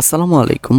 আসসালামু আলাইকুম।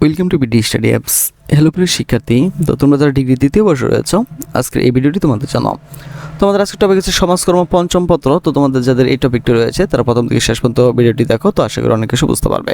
Welcome to BD study apps hello প্রিয় শিক্ষার্থী। তো তোমরা যারা ডিগ্রি দ্বিতীয় বর্ষ রয়েছ। আজকের এই ভিডিওটি তোমাদের জানাও তোমাদের আজকের টপিক হচ্ছে সমাজকর্ম পঞ্চম পত্র। তো তোমাদের যাদের এই টপিকটি রয়েছে, তারা প্রথম থেকে শেষ পর্যন্ত ভিডিওটি দেখো। তো আশা করি অনেক কিছু বুঝতে পারবে।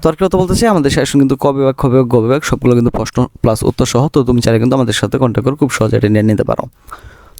তো আর কথা বলতে চাই? আমাদের সেশন কিন্তু ক বিভাগ খ বিভাগ গ বিভাগ সবগুলো কিন্তু প্রশ্ন প্লাস উত্তর সহ। তো তুমি চাইলে কিন্তু আমাদের সাথে কন্ট্যাক্ট করে খুব সহজে এটা নিয়ে নিতে পারো।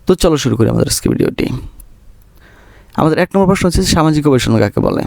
তো চলো শুরু করি আমাদের আজকে ভিডিওটি। আমাদের এক নম্বর প্রশ্ন হচ্ছে, সামাজিক গবেষণা কাকে বলে?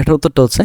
এটার উত্তরটা হচ্ছে,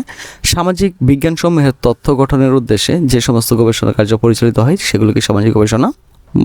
সামাজিক বিজ্ঞানসমূহের তথ্য গঠনের উদ্দেশ্যে যে সমস্ত গবেষণা কার্য পরিচালিত হয়, সেগুলোকে সামাজিক গবেষণা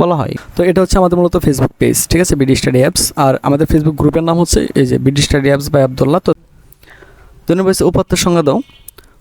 বলা হয়। তো এটা হচ্ছে আমাদের মূলত ফেসবুক পেজ ঠিক আছে? বিডি স্টাডি অ্যাপস আর আমাদের ফেসবুক গ্রুপের নাম হচ্ছে এই যে BD study apps by Abdullah তো নম্বর হচ্ছে উপাত্তের সংজ্ঞা দাও।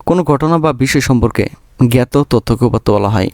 কোনো ঘটনা বা বিষয় সম্পর্কে জ্ঞাত তথ্যকে উপাত্ত বলা হয়।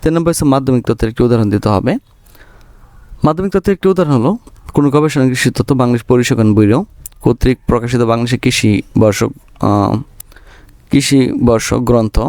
তিন নম্বর হচ্ছে মাধ্যমিক তথ্যের একটি উদাহরণ দিতে হবে। মাধ্যমিক তথ্যের একটি উদাহরণ হলো, কোনো গবেষণা কৃষি তথ্য বাংলাদেশ পরিসংখ্যান ব্যুরো কর্তৃক প্রকাশিত বাংলাদেশের কৃষি বর্ষক আহ, কৃষি বর্ষক গ্রন্থ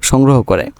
সংগ্রহ করে।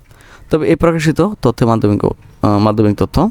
তবে এই প্রকাশিত তথ্যে মাধ্যমিক মাধ্যমিক তথ্য।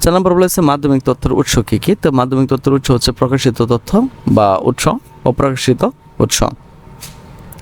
চার নম্বর বলেছে মাধ্যমিক তথ্যের উৎস কী কী? তো মাধ্যমিক তথ্যের উৎস হচ্ছে প্রকাশিত তথ্য বা উৎস অপ্রকাশিত উৎস।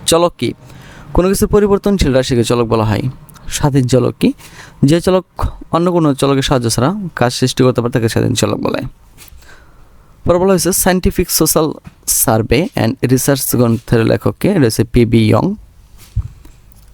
চলক কী? কোনো কিছু পরিবর্তনশীল রাশিকে চলক বলা হয়। স্বাধীন চলক কি? যে চলক অন্য কোনো চলকের সাহায্য ছাড়া কাজ সৃষ্টি করতে পারে তাকে স্বাধীন চলক বলে। পরে বলা হয়েছে scientific social survey and research গ্রন্থের লেখককে হচ্ছে পি বি ইয়ং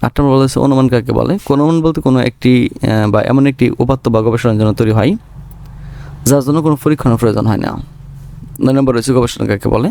আট নম্বর বলা হয়েছে অনুমান কাকে বলে? কোন অনুমান বলতে কোনো একটি বা এমন একটি উপাত্ত বা গবেষণার জন্য তৈরি হয়, যার জন্য কোনো পরীক্ষণের প্রয়োজন হয় না। নয় নম্বর রয়েছে গবেষণা কাকে বলে?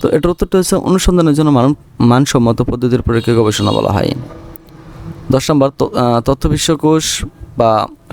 তো এটার উত্তরটা হচ্ছে অনুসন্ধানের জন্য মান, মানসম্মত পদ্ধতির প্রয়োগকে গবেষণা বলা হয়। দশ নম্বর তথ্য বিশ্বকোষ বা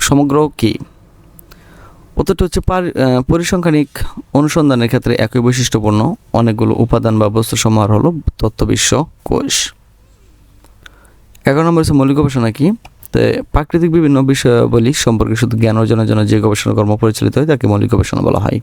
সমগ্র কি? উত্তরটি হচ্ছে পরিসংখ্যানিক অনুসন্ধানের ক্ষেত্রে একই বৈশিষ্ট্যপূর্ণ। অনেকগুলো উপাদান বা বস্তু সমাহার হলো তথ্য বিশ্ব কোষ। এগারো নম্বর হচ্ছে মৌলিক গবেষণা কি? তো প্রাকৃতিক বিভিন্ন বিষয়াবলী সম্পর্কে শুধু জ্ঞান অর্জনের জন্য যে গবেষণা কর্ম পরিচালিত হয়, তাকে মৌলিক গবেষণা বলা হয়।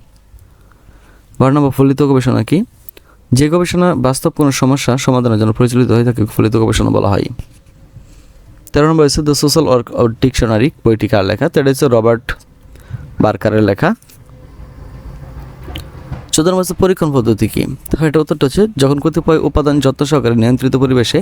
বারো নম্বর, ফলিত গবেষণা কি? যে গবেষণা বাস্তব কোনো সমস্যা সমাধানের জন্য পরিচালিত হয়, তাকে ফলিত গবেষণা বলা হয়। তেরো নম্বর হচ্ছে দ্য সোশ্যাল ওয়ার্ক ডিকশনারি, বইটি কার লেখা? তো এটা হচ্ছে রবার্ট বার্কারের লেখা। চোদ্দ নম্বর পরীক্ষণ পদ্ধতি কি? তো এটা উত্তরটা হচ্ছে, যখন কতিপয় উপাদান যত্ন সহকারে নিয়ন্ত্রিত পরিবেশে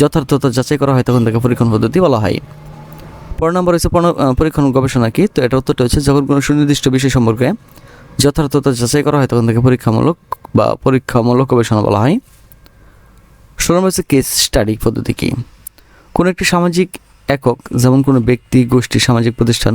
যথার্থতা যাচাই করা হয়, তখন তাকে পরীক্ষণ পদ্ধতি বলা হয়। পনেরো নম্বর হচ্ছে পরীক্ষণ গবেষণা কি? তো এটা উত্তরটা হচ্ছে, যখন কোনো সুনির্দিষ্ট বিষয় সম্পর্কে যথার্থতা যাচাই করা হয়, তখন তাকে পরীক্ষামূলক বা পরীক্ষামূলক গবেষণা বলা হয়। ষোলো নম্বর হচ্ছে কেস স্টাডি পদ্ধতি কি? কোনো একটি সামাজিক একক, যেমন কোনো ব্যক্তি, গোষ্ঠী, সামাজিক প্রতিষ্ঠান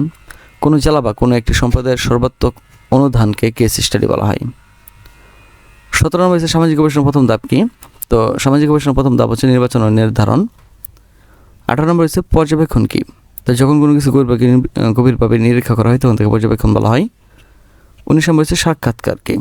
কোনো জেলা বা কোনো একটি সম্প্রদায়ের সর্বাত্মক অনুধানকে কেস স্টাডি বলা হয়। সতেরো নম্বর হচ্ছে সামাজিক গবেষণার প্রথম ধাপ কি? তো সামাজিক গবেষণার প্রথম ধাপ হচ্ছে নির্বাচন ও নির্ধারণ। আঠারো নম্বর হচ্ছে পর্যবেক্ষণ কি? তো যখন কোনো কিছু গভীরভাবে গভীরভাবে নিরীক্ষা করা হয়, তখন তাকে পর্যবেক্ষণ বলা হয়। উনিশ নম্বর হচ্ছে সাক্ষাৎকার কি?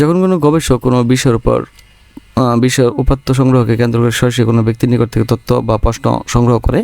যখন কোনো গবেষক কোনো বিষয়ের উপর বিষয়ের উপাত্ত সংগ্রহকে কেন্দ্র করে সরাসরি কোনো ব্যক্তির নিকট থেকে তথ্য বা প্রশ্ন সংগ্রহ করে,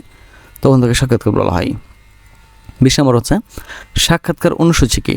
তখন তাকে সাক্ষাৎকার বলা হয়। বিশ নম্বর হচ্ছে, সাক্ষাৎকার অনুসূচি কি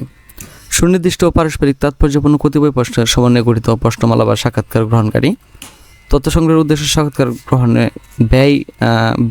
সুনির্দিষ্ট ও পারস্পরিক তাৎপর্যপূর্ণ কতিপয় প্রশ্নের সমন্বয়ে গঠিত প্রশ্নমালা বা সাক্ষাৎকার গ্রহণকারী তথ্য সংগ্রহের উদ্দেশ্যে সাক্ষাৎকার গ্রহণে ব্যয়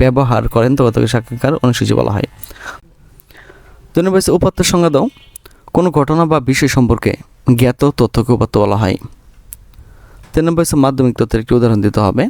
ব্যবহার করেন তবে তাকে সাক্ষাৎকার অনুসূচি বলা হয়। হচ্ছে উপাত্তের সংজ্ঞা দাও। কোনো ঘটনা বা বিষয় সম্পর্কে জ্ঞাত তথ্যকে উপাত্ত বলা হয়। তিন নম্বর হচ্ছে, মাধ্যমিক তথ্যের একটি উদাহরণ দিতে হবে।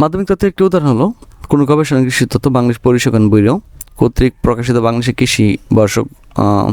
মাধ্যমিক তথ্যের একটি উদাহরণ হলো, কোনো গবেষণা কৃষি তথ্য বাংলাদেশ পরিসংখ্যান ব্যুরো কর্তৃক প্রকাশিত বাংলাদেশের কৃষি বর্ষক আহ,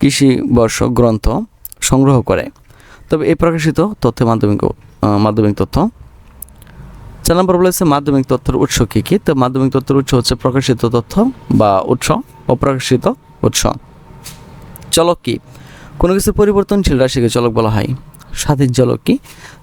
কৃষি বর্ষক গ্রন্থ সংগ্রহ করে। তবে এই প্রকাশিত তথ্যে মাধ্যমিক মাধ্যমিক তথ্য। চার নম্বর বলেছে মাধ্যমিক তথ্যের উৎস কী কী? তো মাধ্যমিক তথ্যের উৎস হচ্ছে প্রকাশিত তথ্য বা উৎস অপ্রকাশিত উৎস। চলক কি? কোনো কিছু পরিবর্তনশীল রাশিকে চলক বলা হয়। স্বাধীন চলক কি?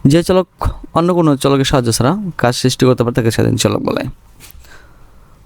যে চলক অন্য কোনো চলকের সাহায্য ছাড়া কাজ সৃষ্টি করতে পারে তাকে স্বাধীন চলক বলে।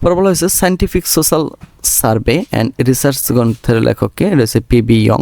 পরে বলা হয়েছে scientific social survey and research গ্রন্থের লেখককে হচ্ছে পি বি ইয়ং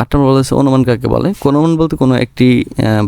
আট নম্বর বলা হয়েছে অনুমান কাকে বলে? অনুমান বলতে কোনো একটি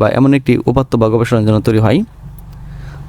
বা এমন একটি উপাত্ত বা গবেষণার জন্য তৈরি হয়,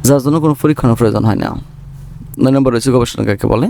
যার জন্য কোনো পরীক্ষণের প্রয়োজন হয় না। নয় নম্বর রয়েছে গবেষণা কাকে বলে?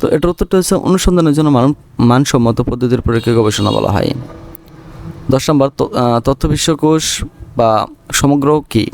তো এটার উত্তরটা হচ্ছে অনুসন্ধানের জন্য মান, মানসম্মত পদ্ধতির প্রয়োগকে গবেষণা বলা হয়। দশ নম্বর তথ্য বিশ্বকোষ বা সমগ্র কি?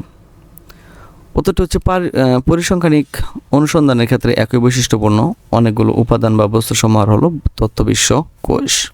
উত্তরটি হচ্ছে পার- পরিসংখ্যানিক অনুসন্ধানের ক্ষেত্রে একই বৈশিষ্ট্যপূর্ণ। অনেকগুলো উপাদান বা বস্তু সমাহার হলো তথ্য বিশ্ব কোষ।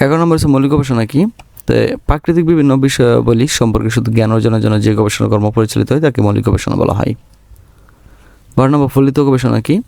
এগারো নম্বর হচ্ছে মৌলিক গবেষণা কি? প্রাকৃতিক বিভিন্ন বিষয়াবলী সম্পর্কে শুধু জ্ঞান অর্জনের জন্য যে গবেষণা কর্ম পরিচালিত হয়, তাকে মৌলিক গবেষণা বলা হয়। বারো নম্বর ফলিত গবেষণা কি?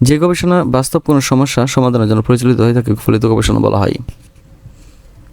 যে গবেষণা বাস্তব কোনো সমস্যা সমাধানের জন্য পরিচালিত হয়, তাকে ফলিত গবেষণা বলা হয়।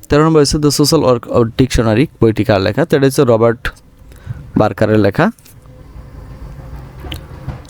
তেরো নম্বর হচ্ছে দ্য সোশ্যাল ওয়ার্ক ডিকশনারি বইটি কার লেখা? তো এটা হচ্ছে রবার্ট বার্কারের লেখা।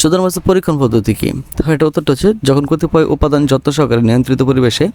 চোদ্দ পরীক্ষণ পদ্ধতি কি? তো এটা উত্তরটা হচ্ছে, যখন কতিপয় উপাদান যত্ন সহকারে নিয়ন্ত্রিত পরিবেশে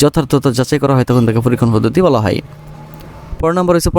যথার্থতা যাচাই করা হয়, তখন তাকে পরীক্ষণ পদ্ধতি বলা হয়। পনেরো নম্বর হচ্ছে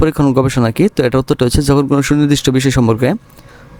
পরীক্ষণ গবেষণা কি? তো এটা উত্তরটা হচ্ছে, যখন কোনো সুনির্দিষ্ট বিষয় সম্পর্কে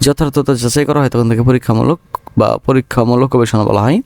যথার্থতা যাচাই করা হয়, তখন তাকে পরীক্ষামূলক বা পরীক্ষামূলক গবেষণা বলা হয়।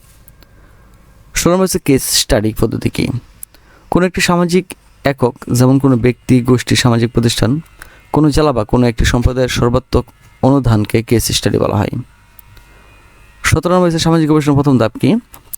ষোলো নম্বর হচ্ছে কেস স্টাডি পদ্ধতি কি? কোনো একটি সামাজিক একক, যেমন কোনো ব্যক্তি, গোষ্ঠী, সামাজিক প্রতিষ্ঠান কোনো জেলা বা কোনো একটি সম্প্রদায়ের সর্বাত্মক অনুধানকে কেস স্টাডি বলা হয়। সতেরো নম্বর হচ্ছে সামাজিক গবেষণার প্রথম ধাপ কি?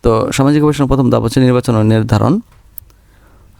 তো সামাজিক গবেষণার প্রথম ধাপ হচ্ছে নির্বাচন নির্ধারণ।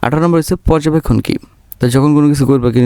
আঠারো নম্বর হচ্ছে পর্যবেক্ষণ কি? তো যখন কোনো কিছু গভীরভাবে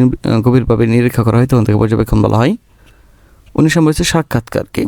গভীরভাবে নিরীক্ষা করা হয়, তখন তাকে পর্যবেক্ষণ বলা হয়। উনিশ নম্বর হচ্ছে সাক্ষাৎকার কি?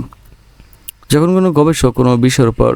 যখন কোনো গবেষক কোনো বিষয়ের উপর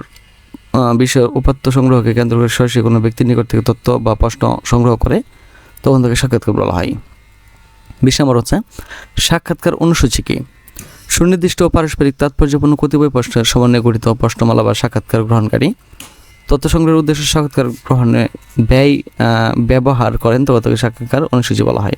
বিষয়ের উপাত্ত সংগ্রহকে কেন্দ্র করে সরাসরি কোনো ব্যক্তির নিকট থেকে তথ্য বা প্রশ্ন সংগ্রহ করে, তখন তাকে সাক্ষাৎকার বলা হয়। বিশ নম্বর হচ্ছে, সাক্ষাৎকার অনুসূচি কি? সুনির্দিষ্ট ও পারস্পরিক তাৎপর্যপূর্ণ কতিপয় প্রশ্নের সমন্বয়ে গঠিত প্রশ্নমালা বা সাক্ষাৎকার গ্রহণকারী তথ্য সংগ্রহের উদ্দেশ্যে সাক্ষাৎকার গ্রহণে ব্যয় ব্যবহার করেন তবে তাকে সাক্ষাৎকার অনুসূচি বলা হয়।